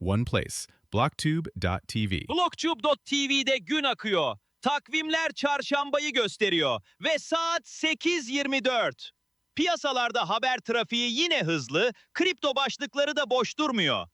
one place. Blocktube.tv. Blogtube.tv'de gün akıyor. Takvimler çarşambayı gösteriyor ve saat 8.24. Piyasalarda haber trafiği yine hızlı, kripto başlıkları da boş durmuyor.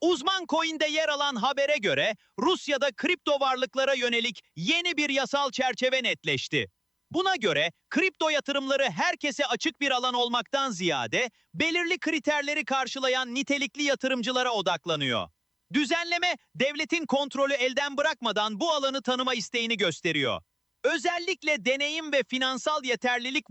Uzman Coin'de yer alan habere göre Rusya'da kripto varlıklara yönelik yeni bir yasal çerçeve netleşti. Buna göre kripto yatırımları herkese açık bir alan olmaktan ziyade belirli kriterleri karşılayan nitelikli yatırımcılara odaklanıyor. Düzenleme devletin kontrolü elden bırakmadan bu alanı tanıma isteğini gösteriyor. Özellikle deneyim ve finansal yeterlilik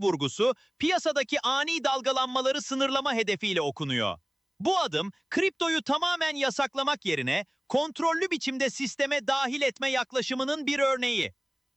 vurgusu piyasadaki ani dalgalanmaları sınırlama hedefiyle okunuyor. Bu adım kriptoyu tamamen yasaklamak yerine kontrollü biçimde sisteme dahil etme yaklaşımının bir örneği.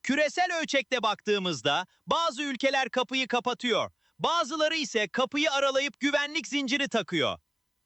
Küresel ölçekte baktığımızda bazı ülkeler kapıyı kapatıyor, bazıları ise kapıyı aralayıp güvenlik zinciri takıyor.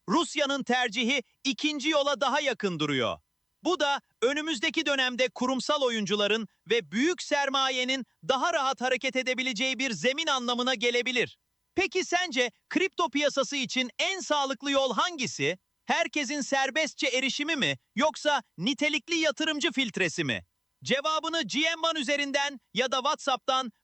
Rusya'nın tercihi ikinci yola daha yakın duruyor. Bu da önümüzdeki dönemde kurumsal oyuncuların ve büyük sermayenin daha rahat hareket edebileceği bir zemin anlamına gelebilir. Peki sence kripto piyasası için en sağlıklı yol hangisi? Herkesin serbestçe erişimi mi yoksa nitelikli yatırımcı filtresi mi? Cevabını GM1 üzerinden ya da WhatsApp'tan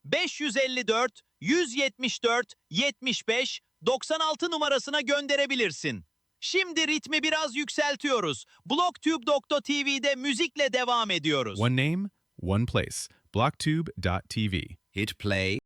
554 174 75 96 numarasına gönderebilirsin. Şimdi ritmi biraz yükseltiyoruz. Blogtube.tv'de müzikle devam ediyoruz. One name, one place. Blocktube.tv. Hit play